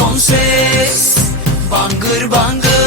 son ses. Bangır bangır.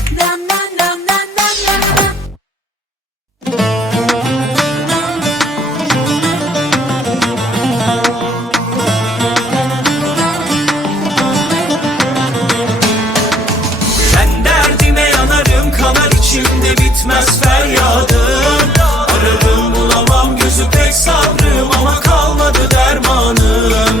sabrım ama kalmadı dermanım.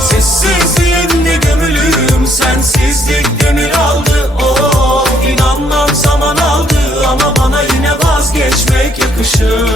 Sessizliğinde gömülüyüm sensizlik gönül aldı. Oh inanmam zaman aldı ama bana yine vazgeçmek yakışır.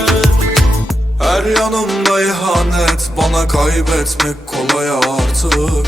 Her yanımda ihanet bana kaybetmek kolay artık.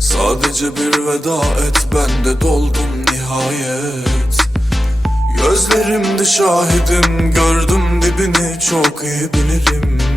Sadece bir veda et ben de doldum nihayet. Gözlerimde şahidim gördüm dibini çok iyi bilirim.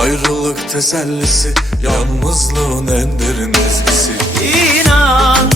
Ayrılık tesellisi Yalnızlığın en derin ezgisi. İnan,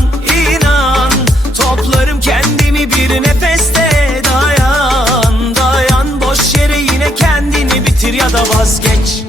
inan Toplarım kendimi bir nefeste. Dayan, dayan Boş yere yine kendini bitir ya da vazgeç.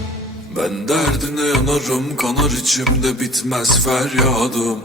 Ben derdine yanarım Kanar içimde bitmez feryadım.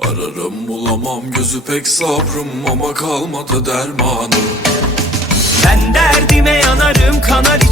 Ararım bulamam gözü pek sabrım ama kalmadı dermanım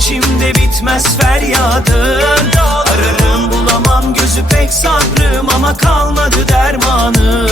içimde bitmez feryadın. Ararım bulamam gözü pek sabrım ama kalmadı dermanım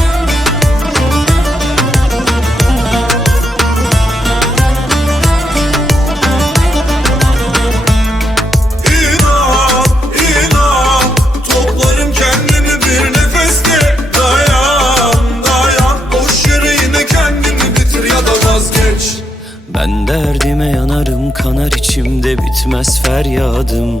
bitmez feryadım.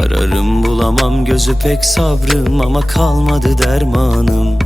Ararım bulamam gözü pek sabrım ama kalmadı dermanım.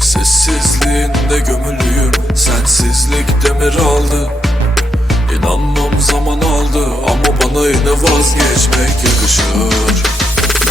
Sessizliğinde gömülüyüm Sensizlik demir aldı. İnanmam zaman aldı Ama bana yine vazgeçmek yakışır.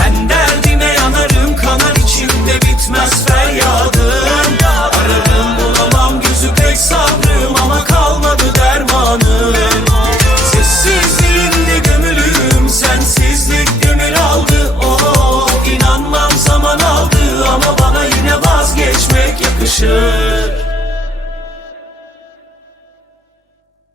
Ben derdime yanarım kanar içimde bitmez feryadım. Ararım bulamam gözü pek sabrım ama kalmadı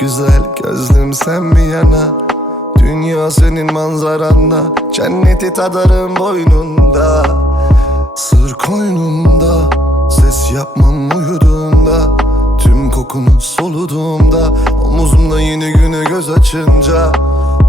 Güzel gözlüm sen bir yana? Dünya senin manzaranda Cenneti tadarım boynunda. Sır koynumda Ses yapmam uyuduğunda. Tüm kokunu soluduğumda Omuzumda yeni güne göz açınca.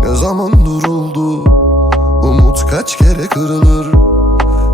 Ne zaman duruldu? Umut kaç kere kırılır?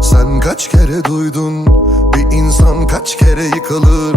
Sen kaç kere duydun? Bir insan kaç kere yıkılır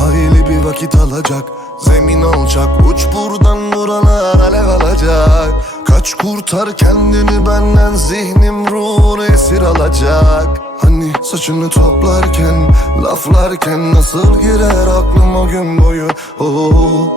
Hayli bir vakit alacak Zemin alacak Uç buradan buralar alev alacak. Kaç kurtar kendini benden Zihnim ruhunu esir alacak. Hani saçını toplarken Laflarken nasıl girer aklım o gün boyu? Oh,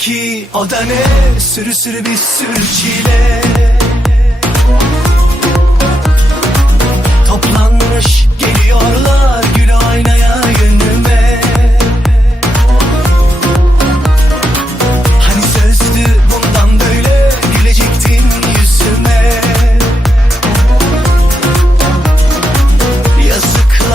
ki o da ne? Sürü sürü bir sürü çile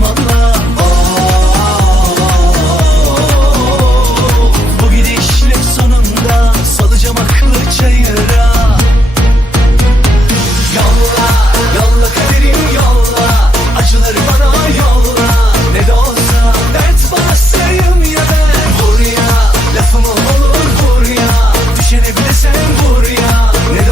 valla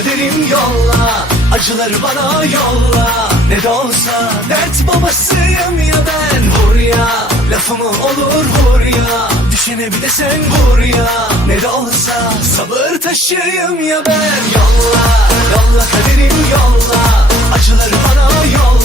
Kaderim yolla Acıları bana yolla. Ne de olsa dert babasıyım ya ben. Vur ya lafımı olur vur ya. Düşene bir de sen vur ya. Ne de olsa sabır taşıyım ya ben. Yolla yolla kaderim yolla. Acıları bana yolla.